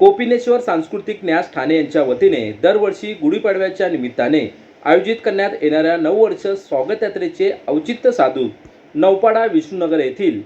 कोपिनेश्वर सांस्कृतिक न्यास ठाणे यांच्या वतीने दरवर्षी गुढीपाडव्याच्या निमित्ताने आयोजित करण्यात येणाऱ्या नववर्ष स्वागत यात्रेचे औचित्य साधून नौपाडा विष्णुनगर येथील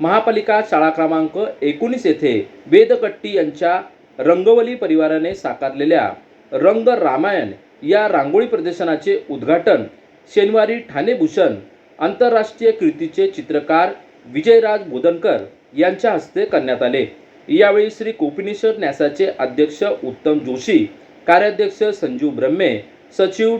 महापालिका शाळा क्रमांक एकोणीस येथे वेदकट्टी यांच्या रंगवली परिवाराने साकारलेल्या रंग रामायण या रांगोळी प्रदर्शनाचे उद्घाटन शनिवारी ठाणे भूषण आंतरराष्ट्रीय कीर्तीचे चित्रकार विजयराज बोधनकर यांच्या हस्ते करण्यात आले. यावेळी श्री कोपिनेश्वर न्यासाचे अध्यक्ष उत्तम जोशी कार्याध्यक्ष संजीव ब्रह्मे सचिव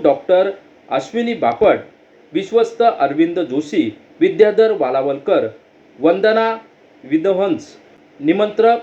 डॉक्टर अश्विनी बापट विश्वस्त अरविंद जोशी विद्याधर वालावलकर वंदना विदहंस निमंत्रक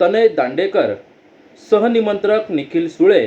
तनय दांडेकर सहनिमंत्रक निखिल सुळे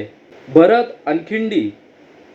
भरत अनखिंडी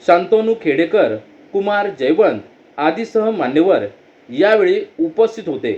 शांतनू खेडेकर कुमार जयवंत आदीसह मान्यवर यावेळी उपस्थित होते.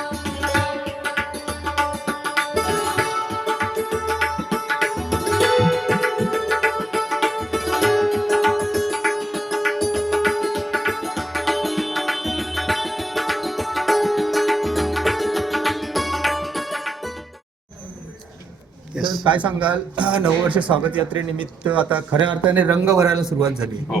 तर काय सांगाल? नववर्ष स्वागत यात्रेनिमित्त आता खऱ्या अर्थाने रंग भरायला सुरुवात झाली. हो.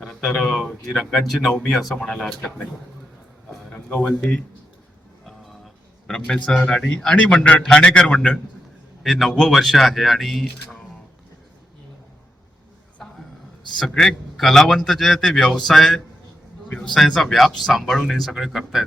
खरं तर ही रंगांची नवमी असं म्हणायला हरकत नाही. रंगवल्ली ब्रह्मेसर आणि आणि मंडळ ठाणेकर मंडळ हे नववं वर्ष आहे आणि सगळे कलावंत जे आहे ते व्यवसाय व्यवसायाचा व्याप सांभाळून हे सगळे करतायत.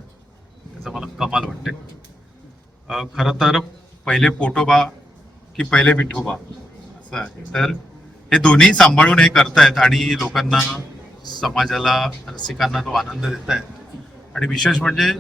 त्याचं मला कमाल वाटते खर खरं तर पहिले पोटोबा की पहिले विठोबा? असं आहे. तर हे दोन्ही सांभाळून हे करतायत आणि लोकांना समाजाला रसिकांना तो आनंद देत आहेत आणि विशेष म्हणजे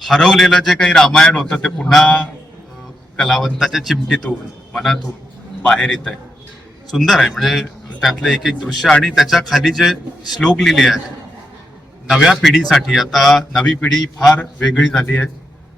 हरवलेलं जे काही रामायण होतं ते पुन्हा कलावंताच्या चिमटीतून मनातून बाहेर येत आहे सुंदर आहे. म्हणजे त्यातले एक एक दृश्य आणि त्याच्याखाली जे श्लोक लिहिले आहेत नव्या पिढीसाठी. आता नवी पिढी फार वेगळी झाली आहे.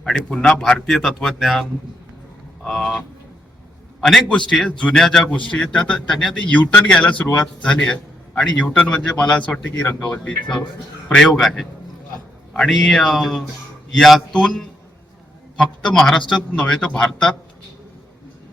आणि पुन्हा भारतीय तत्वज्ञान अनेक गोष्टी आहेत. जुन्या ज्या गोष्टी आहेत त्या त्यांनी आता युटर्न घ्यायला सुरुवात झाली आहे. आणि युटर्न म्हणजे मला असं वाटतं की रंगवल्लीचा प्रयोग आहे. आणि यातून फक्त महाराष्ट्रात नव्हे तर भारतात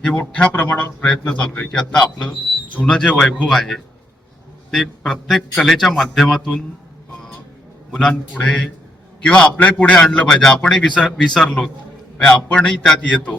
हे मोठ्या प्रमाणावर प्रयत्न चालू आहे की आता आपलं जुनं जे वैभव आहे ते प्रत्येक कलेच्या माध्यमातून मुलांपुढे किंवा आपल्या पुढे आणलं पाहिजे. आपणही विसर विसरलो. म्हणजे आपणही त्यात येतो.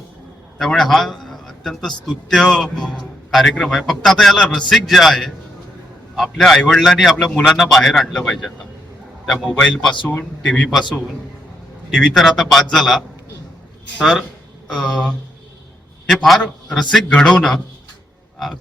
त्यामुळे हा अत्यंत स्तुत्य कार्यक्रम आहे. फक्त आता याला रसिक जे आहे आपल्या आईवडिलांनी आपल्या मुलांना बाहेर आणलं पाहिजे आता. त्या मोबाईल पासून टीव्ही पासून टीव्ही तर आता बाद झाला. तर हे फार रसिक घडवणं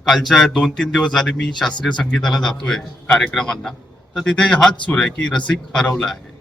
कालच्या दोन तीन दिवस झाले मी शास्त्रीय संगीताला जातोय कार्यक्रमांना. तर तिथे हाच सूर आहे की रसिक हरवला आहे.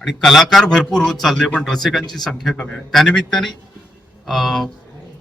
आणि कलाकार भरपूर होत चालले पण रसिकांची संख्या कमी आहे. त्यानिमित्ताने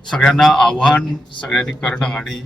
सगळ्यांना आव्हान सगळ्यांनी करणं आणि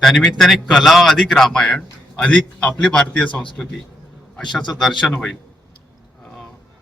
त्यानिमित्ताने कला अधिक रामायण अधिक आपली भारतीय संस्कृती अशाचं दर्शन होईल.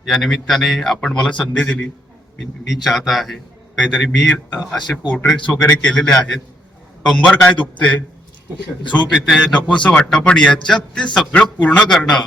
या निमित्ताने आपण मला संधी दिली. मी चाहत चाहता आहे. काहीतरी मी असे पोर्ट्रेट्स वगैरे केलेले आहेत. कंबर काय दुखते झोप येते नकोसं वाटतं पण याच्यात ते सगळं पूर्ण करणं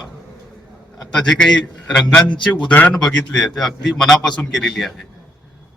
आता जे काही रंगांची उधळण बघितली आहे ते अगदी मनापासून केलेली आहे.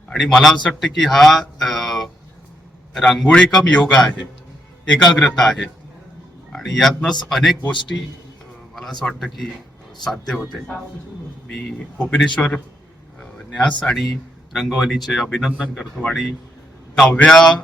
आणि मला असं वाटतं की हा रांगोळी कम योगा आहे एकाग्रता आहे. आणि यातनंच अनेक गोष्टी मला असं वाटतं की साध्य होते. मी कोपिनेश्वर न्यास आणि रंगवलीचे अभिनंदन करतो आणि दहाव्या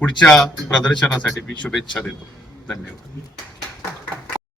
पुढच्या प्रदर्शनासाठी मी शुभेच्छा देतो. धन्यवाद.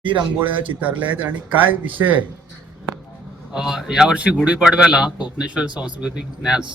किती रांगोळ्या चितारल्या आहेत आणि काय विषय आहे? यावर्षी गुढीपाडव्याला कोपनेश्वर सांस्कृतिक न्यास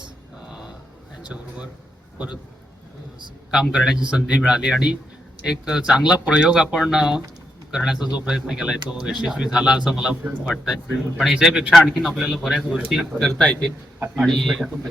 यांच्याबरोबर परत काम करण्याची संधी मिळाली आणि एक चांगला प्रयोग आपण करण्याचा जो प्रयत्न केलाय तो यशस्वी झाला असं मला वाटतंय. पण याच्यापेक्षा आणखीन आपल्याला बऱ्याच गोष्टी करता येतील आणि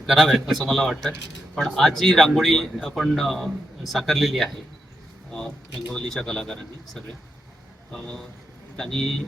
कराव्यात असं मला वाटतंय. पण आज जी रांगोळी आपण साकारलेली आहे रंगवलीच्या कलाकारांनी सगळ्या त्यांनी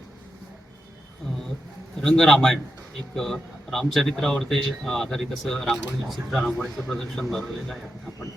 रंगरामायण एक रामचरित्रावरती आधारित असं रांगोळी चित्र रांगोळीचं प्रदर्शन भरवलेलं आहे. आपण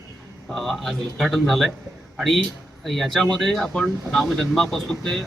आज उद्घाटन झालं आहे आणि याच्यामध्ये आपण रामजन्मापासून ते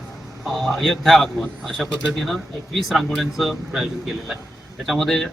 अयोध्या आगमन अशा पद्धतीनं एकवीस रांगोळ्यांचं प्रयोजन केलेलं आहे. त्याच्यामध्ये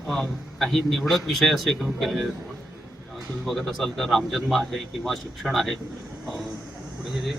काही निवडक विषय असे घेऊन केलेले आहेत तुम्ही बघत असाल तर रामजन्म आहे किंवा शिक्षण आहे. पुढे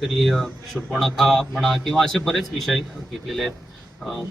तरी एकतरी शूर्पणखा म्हणा किंवा असे बरेच विषय घेतलेले आहेत.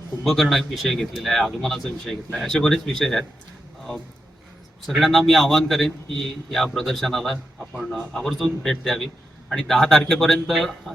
कुंभकर्ण विषय घेतलेला आहे आगमनाचा विषय घेतला आहे असे बरेच विषय आहेत. सगळ्यांना मी आवाहन करेन की या प्रदर्शनाला आपण आवर्जून भेट द्यावी. आणि दहा तारखेपर्यंत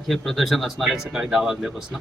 हे प्रदर्शन असणार आहे सकाळी दहा वाजल्यापासून.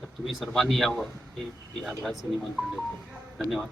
तर तुम्ही सर्वांनी यावं हे मी आग्रहाचं निमंत्रण देतो. धन्यवाद.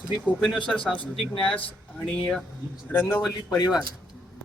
श्री कोपिनेश्वर सांस्कृतिक न्यास आणि रंगवल्ली परिवार.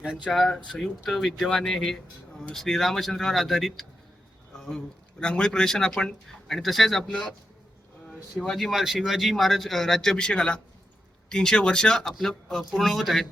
यांच्या संयुक्त विद्यमाने हे श्रीरामचंद्रावर आधारित रांगोळी प्रदर्शन आपण आणि तसेच आपलं शिवाजी मार शिवाजी महाराज राज्याभिषेकाला तीनशे वर्ष आपलं पूर्ण होत आहेत.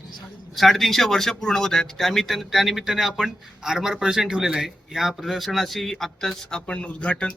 साडेतीनशे वर्ष पूर्ण होत आहेत. त्यानिमित्ताने त्यानिमित्ताने आपण आरमार प्रदर्शन ठेवलेलं आहे. या प्रदर्शनाची आत्ताच आपण उद्घाटन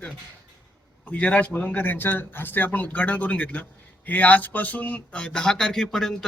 विजयराज भोलंकर यांच्या हस्ते आपण उद्घाटन करून घेतलं. हे आजपासून दहा तारखेपर्यंत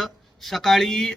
सकाळी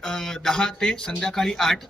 दहा ते संध्याकाळी आठ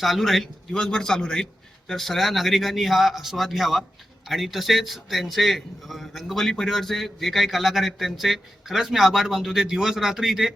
चालू राहील दिवसभर चालू राहील. तर सगळ्या नागरिकांनी हा आस्वाद घ्यावा. आणि तसेच त्यांचे रंगबली रंगवली परिवारचे जे काही कलाकार आहेत त्यांचे खरंच मी आभार मानतो. ते दिवस रात्री इथे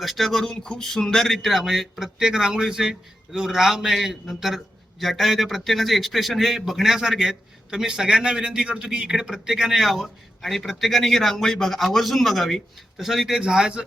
कष्ट करून खूप सुंदररित्या म्हणजे प्रत्येक रांगोळीचे जो राम आहे नंतर जटा आहे ते प्रत्येकाचे एक्सप्रेशन हे बघण्यासारखे आहेत. तर मी सगळ्यांना विनंती करतो की इकडे प्रत्येकाने यावं आणि प्रत्येकाने ही रांगोळी बघ आवर्जून बघावी. तसंच इथे जहाज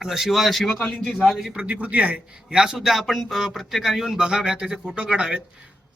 शिवा शिवकालीनची जहाज याची प्रतिकृती आहे या सुद्धा आपण प्रत्येकाने येऊन बघाव्या त्याचे फोटो काढावेत.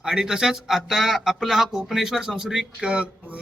आणि तसंच आता आपला हा कोकणेश्वर सांस्कृतिक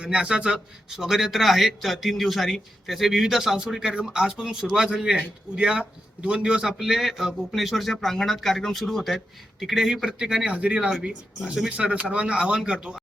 न्यासाचं स्वागत यात्रा आहे तीन दिवसांनी. त्याचे विविध सांस्कृतिक कार्यक्रम आजपासून सुरुवात झालेले आहेत. उद्या दोन दिवस आपले कोपनेश्वरच्या कोकणेश्वरच्या प्रांगणात कार्यक्रम सुरू होत आहेत. तिकडेही प्रत्येकाने हजेरी लावावी असं मी सर सर्वांना आवाहन करतो.